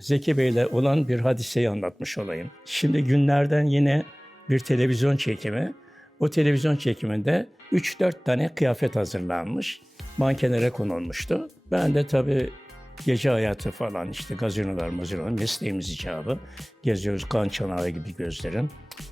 Zeki Bey'le olan bir hadiseyi anlatmış olayım. Şimdi günlerden yine bir televizyon çekimi. O televizyon çekiminde 3-4 tane kıyafet hazırlanmış. Mankenlere konulmuştu. Ben de tabii gece hayatı falan işte gazinolar mazinolar mesleğimiz icabı. Geziyoruz kan çanağı gibi gözlerim.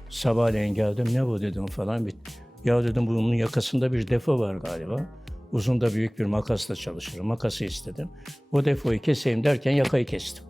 Sabahleyin geldim ne bu dedim falan. Bir, ya dedim bunun yakasında bir defo var galiba. Uzun da büyük bir makasla çalışırım. Makası istedim. O defoyu keseyim derken yakayı kestim.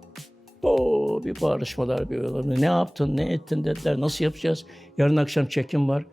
Bir bağırışmalar bir. Ne yaptın, ne ettin dediler. Nasıl yapacağız? Yarın akşam çekim var.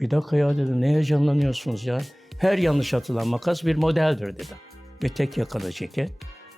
Bir dakika ya dedim. Ne heyecanlanıyorsunuz ya? Her yanlış atılan makas bir modeldir dedim. Ve tek yakalı ceket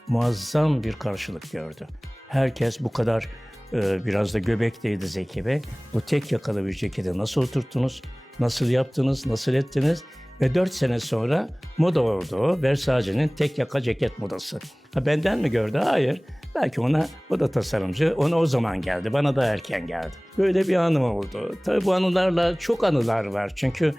muazzam bir karşılık gördü. Herkes bu kadar e, biraz da göbekteydi Zeki Bey. Bu tek yakalı bir ceketi nasıl oturttunuz? Nasıl yaptınız? Nasıl ettiniz? Ve 4 sene sonra moda oldu. Versace'nin tek yaka ceket modası. Ha benden mi gördü? Hayır. Belki ona, o da tasarımcı, ona o zaman geldi, bana da erken geldi. Böyle bir anım oldu. Tabii bu anılarla çok anılar var. Çünkü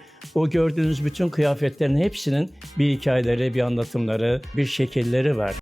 o gördüğünüz bütün kıyafetlerin hepsinin bir hikayeleri, bir anlatımları, bir şekilleri var.